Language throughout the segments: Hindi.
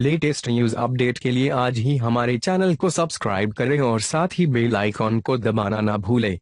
लेटेस्ट न्यूज़ अपडेट के लिए आज ही हमारे चैनल को सब्सक्राइब करें और साथ ही बेल आइकॉन को दबाना ना भूलें।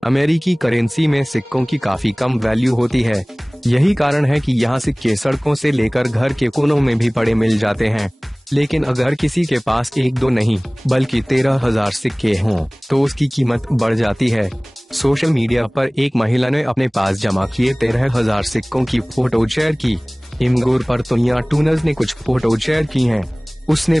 अमेरिकी करेंसी में सिक्कों की काफ़ी कम वैल्यू होती है। यही कारण है कि यहाँ सिक्के सड़कों से लेकर घर के कोनों में भी पड़े मिल जाते हैं। लेकिन अगर किसी के पास एक दो नहीं, बल्कि तेरह हज़ार सिक्के हों तो उसकी कीमत बढ़ जाती है। सोशल मीडिया पर एक महिला ने अपने पास जमा किए तेरह हज़ार सिक्कों की फ़ोटो शेयर की। इमगोर पर तुनिया टूनर्स ने कुछ फ़ोटो शेयर की हैं। उसने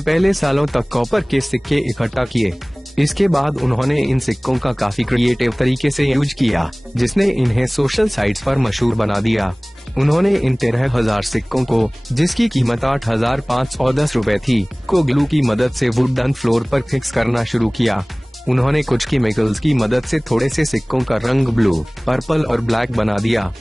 पहले सालों तक कॉपर के सिक्के इकट्ठा किए। इसके बाद उन्होंने इन सिक्कों का काफ़ी क्रिएटिव तरीके से यूज़ किया, जिसने इन्हें सोशल साइट्स पर मशहूर बना दिया। उन्होंने इन तेरह हज़ार सिक्कों को, जिसकी कीमत आठ हज़ार पाँच सौ दस रूपए थी, को ग्लू की मदद से वुडन फ्लोर पर फिक्स करना शुरू किया। उन्होंने कुछ केमिकल्स की मदद से थोड़े से सिक्कों का रंग ब्लू पर्पल और ब्लैक बना दिया,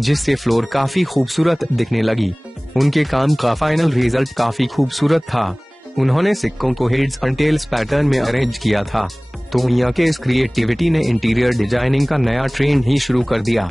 जिससे फ्लोर काफ़ी खूबसूरत दिखने लगी। उनके काम का फाइनल रिज़ल्ट काफ़ी खूबसूरत था। उन्होंने सिक्कों को हेड्स एंड टेल्स पैटर्न में अरेंज किया था। तो मिया के इस क्रिएटिविटी ने इंटीरियर डिज़ाइनिंग का नया ट्रेंड ही शुरू कर दिया।